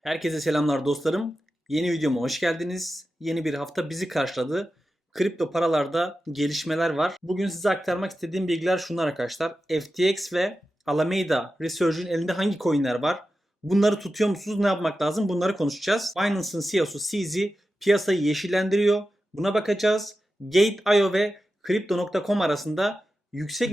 Herkese selamlar dostlarım. Yeni videoma hoş geldiniz. Yeni bir hafta bizi karşıladı. Kripto paralarda gelişmeler var. Bugün size aktarmak istediğim bilgiler şunlar arkadaşlar. FTX ve Alameda Research'ün elinde hangi coinler var? Bunları tutuyor musunuz? Ne yapmak lazım? Bunları konuşacağız. Binance'ın CEO'su CZ piyasayı yeşillendiriyor. Buna bakacağız. Gate.io ve Crypto.com arasında yüksek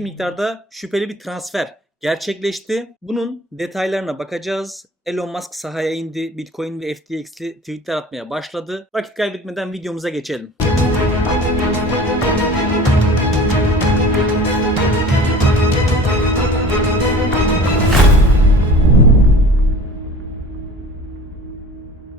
miktarda şüpheli bir transfer gerçekleşti. Bunun detaylarına bakacağız. Elon Musk sahaya indi. Bitcoin ve FTX'li tweetler atmaya başladı. Vakit kaybetmeden videomuza geçelim.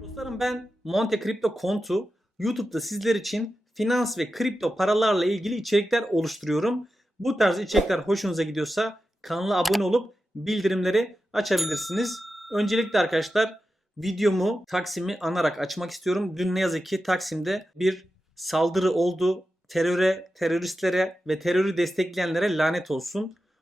Dostlarım ben Monte Crypto Kontu YouTube'da sizler için finans ve kripto paralarla ilgili içerikler oluşturuyorum. Bu tarz içerikler hoşunuza gidiyorsa kanala abone olup bildirimleri açabilirsiniz. Öncelikle arkadaşlar videomu Taksim'i anarak açmak istiyorum. Dün ne yazık ki Taksim'de bir saldırı oldu. Teröre, teröristlere ve terörü destekleyenlere lanet olsun.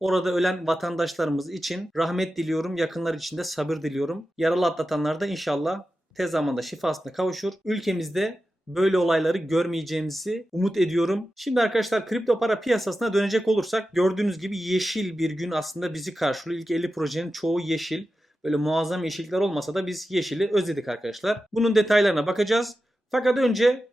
Orada ölen vatandaşlarımız için rahmet diliyorum. Yakınlar için de sabır diliyorum. Yaralı atlatanlar da inşallah tez zamanda şifasına kavuşur. Ülkemizde böyle olayları görmeyeceğimizi umut ediyorum. Şimdi arkadaşlar kripto para piyasasına dönecek olursak gördüğünüz gibi yeşil bir gün aslında bizi karşılıyor. İlk 50 projenin çoğu yeşil. Böyle muazzam yeşillikler olmasa da biz yeşili özledik arkadaşlar. Bunun detaylarına bakacağız. Fakat önce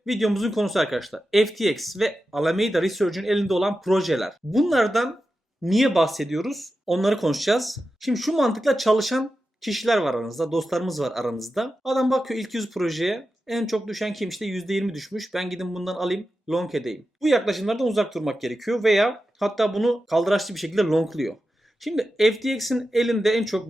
videomuzun konusu arkadaşlar. FTX ve Alameda Research'ün elinde olan projeler. Bunlardan niye bahsediyoruz? Onları konuşacağız. Şimdi şu mantıkla çalışan kişiler var aranızda, dostlarımız var aranızda. Adam bakıyor ilk 100 projeye en çok düşen kim işte %20 düşmüş. Ben gidin bundan alayım long edeyim. Bu yaklaşımlardan uzak durmak gerekiyor veya hatta bunu kaldıraçlı bir şekilde longluyor. Şimdi FTX'in elinde en çok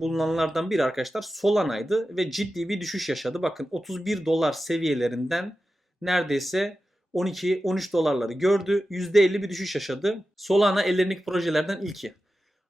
bulunanlardan biri arkadaşlar Solana'ydı ve ciddi bir düşüş yaşadı. Bakın 31 dolar seviyelerinden neredeyse 12-13 dolarları gördü. %50 bir düşüş yaşadı. Solana ellerindeki projelerden ilki.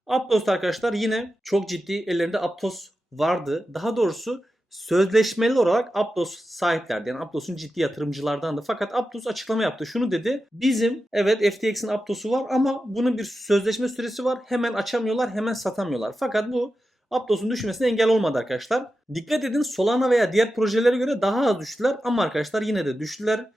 Aptos arkadaşlar yine çok ciddi ellerinde Aptos vardı. Daha doğrusu sözleşmeli olarak Aptos sahiplerdi. Yani Aptos'un ciddi yatırımcılardandı. Fakat Aptos açıklama yaptı. Şunu dedi. Bizim evet FTX'in Aptos'u var ama bunun bir sözleşme süresi var. Hemen açamıyorlar, hemen satamıyorlar. Fakat bu Aptos'un düşmesine engel olmadı arkadaşlar. Dikkat edin Solana veya diğer projelere göre daha az düştüler ama arkadaşlar yine de düştüler.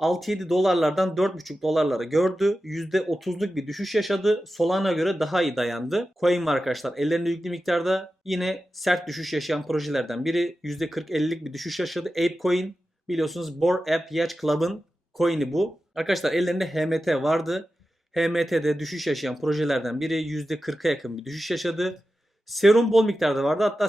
6-7 dolarlardan 4,5 dolarlara gördü. %30'luk bir düşüş yaşadı. Solana göre daha iyi dayandı. Coin var arkadaşlar. Ellerinde yüklü miktarda yine sert düşüş yaşayan projelerden biri. %40-50'lik bir düşüş yaşadı. ApeCoin biliyorsunuz Bored Ape Yacht Club'ın coin'i bu. Arkadaşlar ellerinde HMT vardı. HMT'de düşüş yaşayan projelerden biri %40'a yakın bir düşüş yaşadı. Serum bol miktarda vardı. Hatta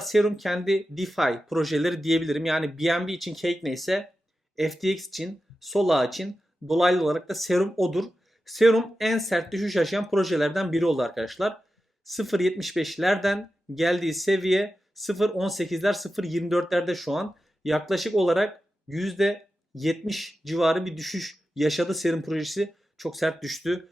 Serum kendi DeFi projeleri diyebilirim. Yani BNB için Cake neyse FTX için Sola için dolaylı olarak da Serum odur. Serum en sert düşüş yaşayan projelerden biri oldu arkadaşlar. 0.75'lerden geldiği seviye 0.18'ler 0.24'lerde şu an. Yaklaşık olarak %70 civarı bir düşüş yaşadı Serum projesi. Çok sert düştü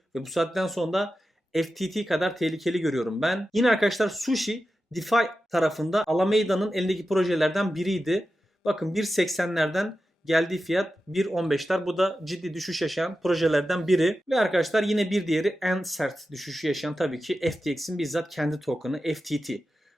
ve bu saatten sonra da FTT kadar tehlikeli görüyorum ben. Yine arkadaşlar Sushi DeFi tarafında Alameda'nın elindeki projelerden biriydi. Bakın 1.80'lerden geldiği fiyat 1.15'ler. Bu da ciddi düşüş yaşayan projelerden biri. Ve arkadaşlar yine bir diğeri en sert düşüşü yaşayan tabii ki FTX'in bizzat kendi token'ı FTT.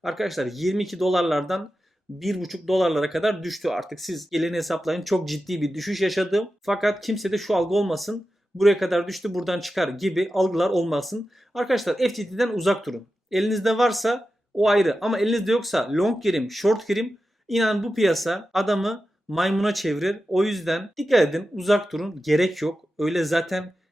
Arkadaşlar 22 dolarlardan 1,5 dolarlara kadar düştü artık. Siz geleni hesaplayın çok ciddi bir düşüş yaşadı. Fakat kimse de şu algı olmasın. Buraya kadar düştü buradan çıkar gibi algılar olmasın. Arkadaşlar FTT'den uzak durun. Elinizde varsa o ayrı ama elinizde yoksa long girim, short girim inan bu piyasa adamı maymuna çevirir. O yüzden dikkat edin uzak durun gerek yok. Öyle zaten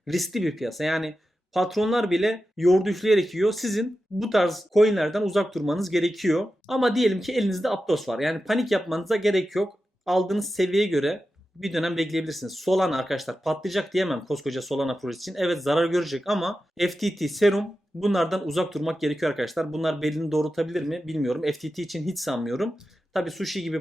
riskli bir piyasa. Yani patronlar bile yoğurdu üfleyerek yiyor. Sizin bu tarz coinlerden uzak durmanız gerekiyor. Ama diyelim ki elinizde Aptos var. Yani panik yapmanıza gerek yok. Aldığınız seviyeye göre bir dönem bekleyebilirsiniz. Solana arkadaşlar patlayacak diyemem koskoca Solana projesi için. Evet zarar görecek ama FTT, Serum bunlardan uzak durmak gerekiyor arkadaşlar. Bunlar belini doğrultabilir mi bilmiyorum. FTT için hiç sanmıyorum. Tabi Sushi gibi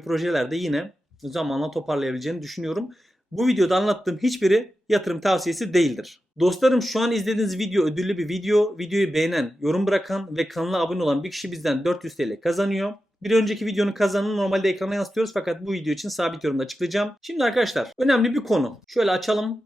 projelerde yine zamanla toparlayabileceğini düşünüyorum. Bu videoda anlattığım hiçbiri yatırım tavsiyesi değildir. Dostlarım şu an izlediğiniz video ödüllü bir video. Videoyu beğenen, yorum bırakan ve kanala abone olan bir kişi bizden 400 TL kazanıyor. Bir önceki videonun kazanını normalde ekrana yansıtıyoruz fakat bu video için sabit yorumda açıklayacağım. Şimdi arkadaşlar önemli bir konu. Şöyle açalım.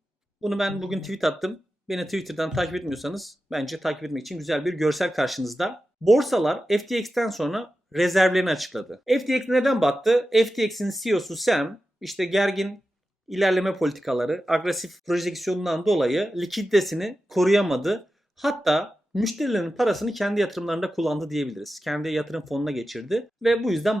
Bunu ben bugün tweet attım. Beni Twitter'dan takip etmiyorsanız bence takip etmek için güzel bir görsel karşınızda. Borsalar FTX'ten sonra rezervlerini açıkladı. FTX neden battı? FTX'in CEO'su Sam işte gergin ilerleme politikaları, agresif projeksiyonundan dolayı likiditesini koruyamadı. Hatta müşterilerin parasını kendi yatırımlarında kullandı diyebiliriz. Kendi yatırım fonuna geçirdi ve bu yüzden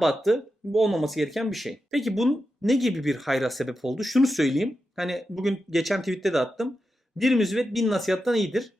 battı. Bu olmaması gereken bir şey. Peki bunun ne gibi bir hayra sebep oldu? Şunu söyleyeyim. Hani bugün geçen tweette de attım. Bir müsbet bin nasihattan iyidir.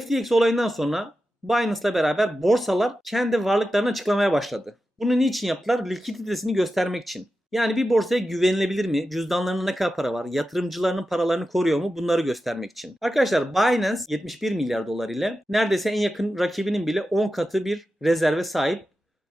FTX olayından sonra Binance'la beraber borsalar kendi varlıklarını açıklamaya başladı. Bunu niçin yaptılar? Likiditesini göstermek için. Yani bir borsaya güvenilebilir mi? Cüzdanlarında ne kadar para var? Yatırımcılarının paralarını koruyor mu? Bunları göstermek için. Arkadaşlar Binance 71 milyar dolar ile neredeyse en yakın rakibinin bile 10 katı bir rezerve sahip.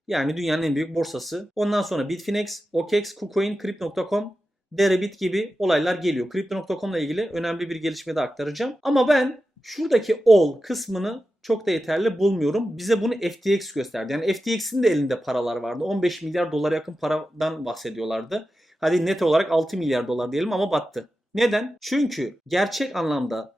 Yani dünyanın en büyük borsası. Ondan sonra Bitfinex, OKEx, KuCoin, Crypto.com, Deribit gibi olaylar geliyor. Crypto.com ile ilgili önemli bir gelişme de aktaracağım. Ama ben şuradaki all kısmını çok da yeterli bulmuyorum. Bize bunu FTX gösterdi. Yani FTX'in de elinde paralar vardı. 15 milyar dolara yakın paradan bahsediyorlardı. Hadi net olarak 6 milyar dolar diyelim ama battı. Neden? Çünkü gerçek anlamda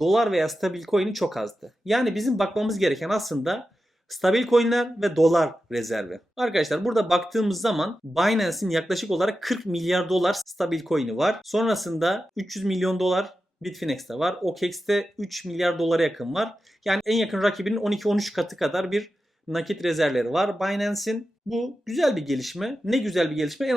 dolar veya stabil coin'i çok azdı. Yani bizim bakmamız gereken aslında stabil coin'ler ve dolar rezervi. Arkadaşlar burada baktığımız zaman Binance'in yaklaşık olarak 40 milyar dolar stabil coin'i var. Sonrasında 300 milyon dolar Bitfinex'te var. OKEx'te 3 milyar dolara yakın var. Yani en yakın rakibinin 12-13 katı kadar bir nakit rezervleri var. Binance'in bu güzel bir gelişme. Ne güzel bir gelişme. En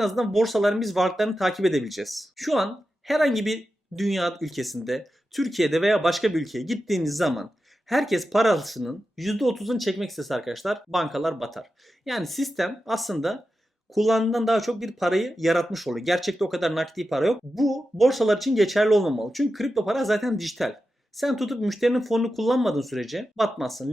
azından borsaların biz varlıklarını takip edebileceğiz. Şu an herhangi bir dünya ülkesinde, Türkiye'de veya başka bir ülkeye gittiğiniz zaman herkes parasının %30'unu çekmek istese arkadaşlar bankalar batar. Yani sistem aslında kullandığından daha çok bir parayı yaratmış oluyor. Gerçekte o kadar nakdi para yok. Bu borsalar için geçerli olmamalı. Çünkü kripto para zaten dijital. Sen tutup müşterinin fonunu kullanmadığın sürece batmazsın.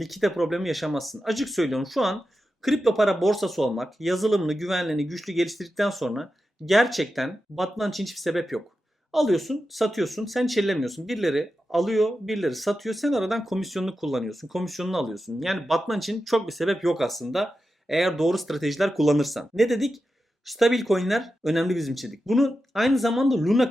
Likite problemi yaşamazsın. Açık söylüyorum şu an kripto para borsası olmak, yazılımını, güvenliğini güçlü geliştirdikten sonra gerçekten batman için hiçbir sebep yok. Alıyorsun, satıyorsun, sen hiç ellemiyorsun. Birileri alıyor, birileri satıyor. Sen aradan komisyonunu kullanıyorsun, komisyonunu alıyorsun. Yani batman için çok bir sebep yok aslında. Eğer doğru stratejiler kullanırsan. Ne dedik? Stabil coinler önemli bizim için. Bunu aynı zamanda Luna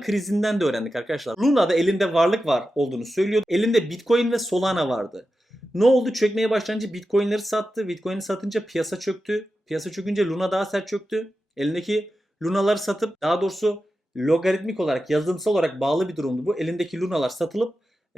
krizinden de öğrendik arkadaşlar. Luna'da elinde varlık var olduğunu söylüyordu. Elinde Bitcoin ve Solana vardı. Ne oldu? Çökmeye başlayınca Bitcoin'leri sattı. Bitcoin'i satınca piyasa çöktü. Piyasa çökünce Luna daha sert çöktü. Elindeki Luna'ları satıp daha doğrusu logaritmik olarak yazılımsal olarak bağlı bir durumdu bu. Elindeki Luna'lar satılıp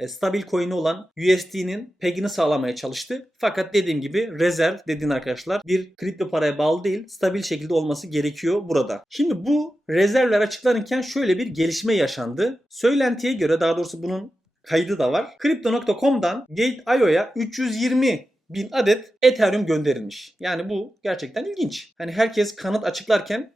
stabil coin'i olan USD'nin pegini sağlamaya çalıştı. Fakat dediğim gibi rezerv dediğin arkadaşlar bir kripto paraya bağlı değil stabil şekilde olması gerekiyor burada. Şimdi bu rezervler açıklanırken şöyle bir gelişme yaşandı. Söylentiye göre daha doğrusu bunun kaydı da var. Crypto.com'dan Gate.io'ya 320 bin adet Ethereum gönderilmiş. Yani bu gerçekten ilginç. Hani herkes kanıt açıklarken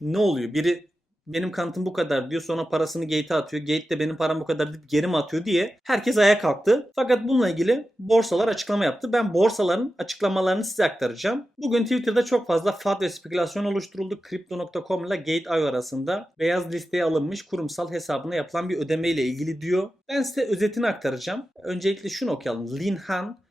ne oluyor? Biri benim kanıtım bu kadar diyor sonra parasını Gate'e atıyor. Gate de benim param bu kadar deyip geri mi atıyor diye herkes ayağa kalktı. Fakat bununla ilgili borsalar açıklama yaptı. Ben borsaların açıklamalarını size aktaracağım. Bugün Twitter'da çok fazla FAD ve spekülasyon oluşturuldu. Crypto.com ile Gate.io arasında beyaz listeye alınmış kurumsal hesabına yapılan bir ödeme ile ilgili diyor. Ben size özetini aktaracağım. Öncelikle şunu okuyalım. Lin Han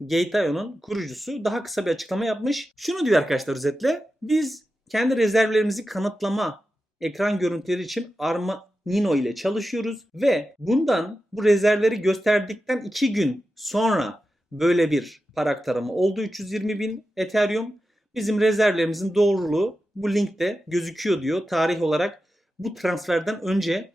Gate.io'nun kurucusu daha kısa bir açıklama yapmış. Şunu diyor arkadaşlar özetle. Biz kendi rezervlerimizi kanıtlama ekran görüntüleri için Arma Nino ile çalışıyoruz ve bundan bu rezervleri gösterdikten 2 gün sonra böyle bir para aktarımı oldu 320 bin Ethereum. Bizim rezervlerimizin doğruluğu bu linkte gözüküyor diyor. Tarih olarak bu transferden önce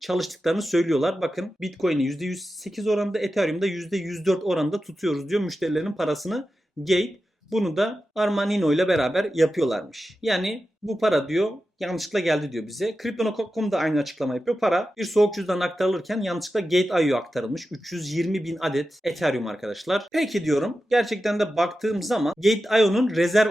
çalıştıklarını söylüyorlar. Bakın Bitcoin'i %108 oranında, Ethereum'da %104 oranında tutuyoruz diyor müşterilerin parasını. Gate bunu da Armanino ile beraber yapıyorlarmış. Yani bu para diyor yanlışlıkla geldi diyor bize. Crypto.com da aynı açıklama yapıyor. Para bir soğuk cüzdan aktarılırken yanlışlıkla Gate.io aktarılmış. 320 bin adet Ethereum arkadaşlar. Peki diyorum gerçekten de baktığım zaman Gate.io'nun rezerv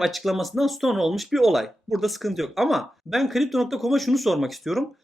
açıklamasından sonra olmuş bir olay. Burada sıkıntı yok. Ama ben Crypto.com'a şunu sormak istiyorum.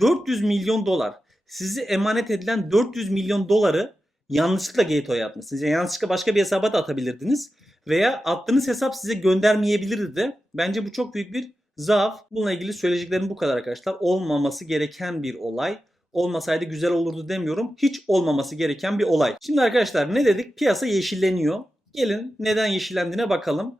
400 milyon dolar sizi emanet edilen 400 milyon doları yanlışlıkla Gate.io'ya atmışsınız. Yani yanlışlıkla başka bir hesaba da atabilirdiniz. Veya attığınız hesap size göndermeyebilirdi de. Bence bu çok büyük bir zaaf. Bununla ilgili söyleyeceklerim bu kadar arkadaşlar. Olmaması gereken bir olay. Olmasaydı güzel olurdu demiyorum. Hiç olmaması gereken bir olay. Şimdi arkadaşlar ne dedik? Piyasa yeşilleniyor. Gelin neden yeşillendiğine bakalım.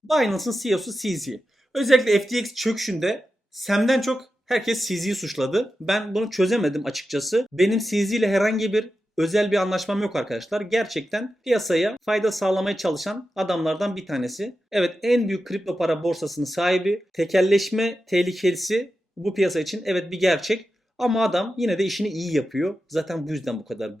Binance'ın CEO'su CZ. Özellikle FTX çöküşünde Sam'den çok herkes CZ'yi suçladı. Ben bunu çözemedim açıkçası. Benim CZ ile herhangi bir özel bir anlaşmam yok arkadaşlar. Gerçekten piyasaya fayda sağlamaya çalışan adamlardan bir tanesi. Evet en büyük kripto para borsasının sahibi. Tekelleşme tehlikesi bu piyasa için evet bir gerçek. Ama adam yine de işini iyi yapıyor. Zaten bu yüzden bu kadar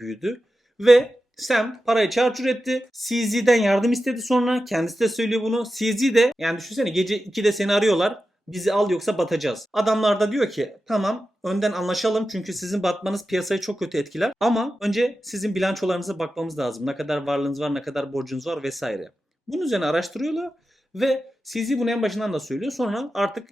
büyüdü. Ve Sam parayı çarçur etti. CZ'den yardım istedi sonra. Kendisi de söylüyor bunu. CZ de yani düşünsene gece 2'de seni arıyorlar. Bizi al yoksa batacağız. Adamlar da diyor ki tamam önden anlaşalım çünkü sizin batmanız piyasayı çok kötü etkiler. Ama önce sizin bilançolarınıza bakmamız lazım. Ne kadar varlığınız var, ne kadar borcunuz var vesaire. Bunun üzerine araştırıyorlar ve CZ bunu en başından da söylüyor. Sonra artık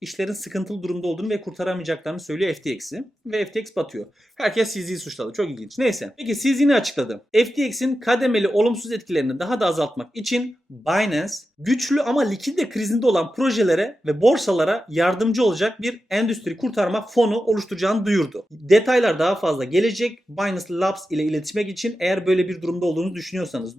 işlerin sıkıntılı durumda olduğunu ve kurtaramayacaklarını söylüyor FTX'i. Ve FTX batıyor. Herkes CZ'yi suçladı. Çok ilginç. Neyse. Peki CZ ne açıkladı? FTX'in kademeli olumsuz etkilerini daha da azaltmak için Binance güçlü ama likide krizinde olan projelere ve borsalara yardımcı olacak bir endüstri kurtarma fonu oluşturacağını duyurdu. Detaylar daha fazla gelecek. Binance Labs ile iletişime için eğer böyle bir durumda olduğunu düşünüyorsanız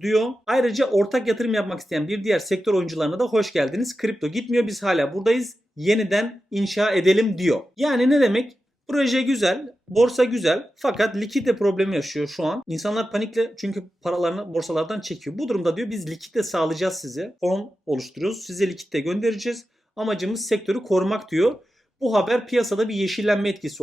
diyor. Ayrıca ortak yatırım yapmak isteyen bir diğer sektör oyuncularına da hoş geldiniz. Kripto gitmiyor biz hala buradayız. Yeniden inşa edelim diyor. Yani ne demek? Proje güzel, borsa güzel fakat likite problemi yaşıyor şu an. İnsanlar panikle çünkü paralarını borsalardan çekiyor. Bu durumda diyor biz likitte sağlayacağız size. Fon oluşturuyoruz. Size likitte göndereceğiz. Amacımız sektörü korumak diyor. Bu haber piyasada bir yeşillenme etkisi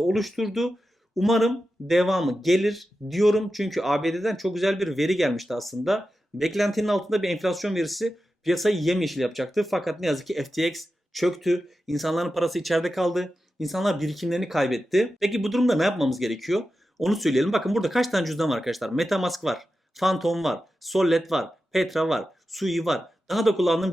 oluşturdu. Umarım devamı gelir diyorum. Çünkü ABD'den çok güzel bir veri gelmişti aslında. Beklentinin altında bir enflasyon verisi piyasayı yemyeşil yapacaktı. Fakat ne yazık ki FTX çöktü. İnsanların parası içeride kaldı. İnsanlar birikimlerini kaybetti. Peki bu durumda ne yapmamız gerekiyor? Onu söyleyelim. Bakın burada kaç tane cüzdan var arkadaşlar? Metamask var. Phantom var. Sollet var. Petra var. Sui var. Daha da kullandığım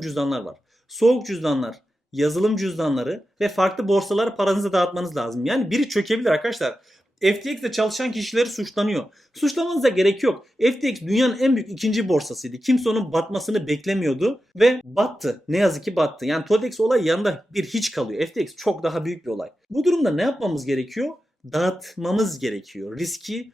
cüzdanlar var. Soğuk cüzdanlar, yazılım cüzdanları ve farklı borsalara paranızı dağıtmanız lazım. Yani biri çökebilir arkadaşlar. FTX'de çalışan kişileri suçlanıyor. Suçlamanıza gerek yok. FTX dünyanın en büyük ikinci borsasıydı. Kimse onun batmasını beklemiyordu ve battı. Ne yazık ki battı. Yani Todex olay yanında bir hiç kalıyor. FTX çok daha büyük bir olay. Bu durumda ne yapmamız gerekiyor? Dağıtmamız gerekiyor. Riski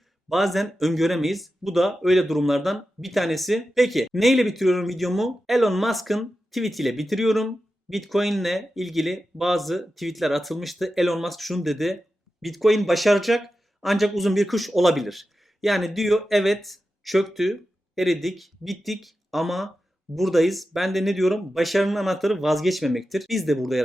bazen öngöremeyiz. Bu da öyle durumlardan bir tanesi. Peki neyle bitiriyorum videomu? Elon Musk'ın tweet ile bitiriyorum. Bitcoin ile ilgili bazı tweetler atılmıştı. Elon Musk şunu dedi. Bitcoin başaracak ancak uzun bir kış olabilir. Yani diyor evet çöktü, eridik, bittik ama buradayız. Ben de ne diyorum? Başarının anahtarı vazgeçmemektir. Biz de buradayız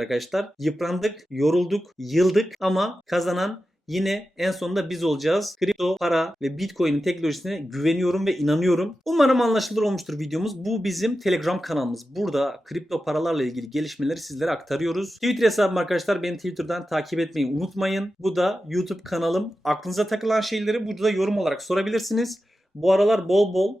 arkadaşlar. Yıprandık, yorulduk, yıldık ama kazanan Yine en sonunda biz olacağız. Kripto, para ve Bitcoin'in teknolojisine güveniyorum ve inanıyorum. Umarım anlaşılır olmuştur videomuz. Bu bizim Telegram kanalımız. Burada kripto paralarla ilgili gelişmeleri sizlere aktarıyoruz. Twitter hesabım arkadaşlar beni Twitter'dan takip etmeyi unutmayın. Bu da YouTube kanalım. Aklınıza takılan şeyleri burada yorum olarak sorabilirsiniz. Bu aralar bol bol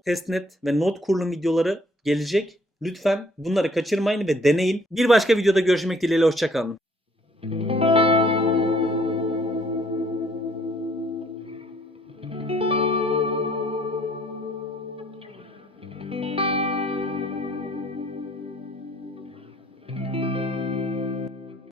testnet ve not kurulum videoları gelecek. Lütfen bunları kaçırmayın ve deneyin. Bir başka videoda görüşmek dileğiyle hoşçakalın.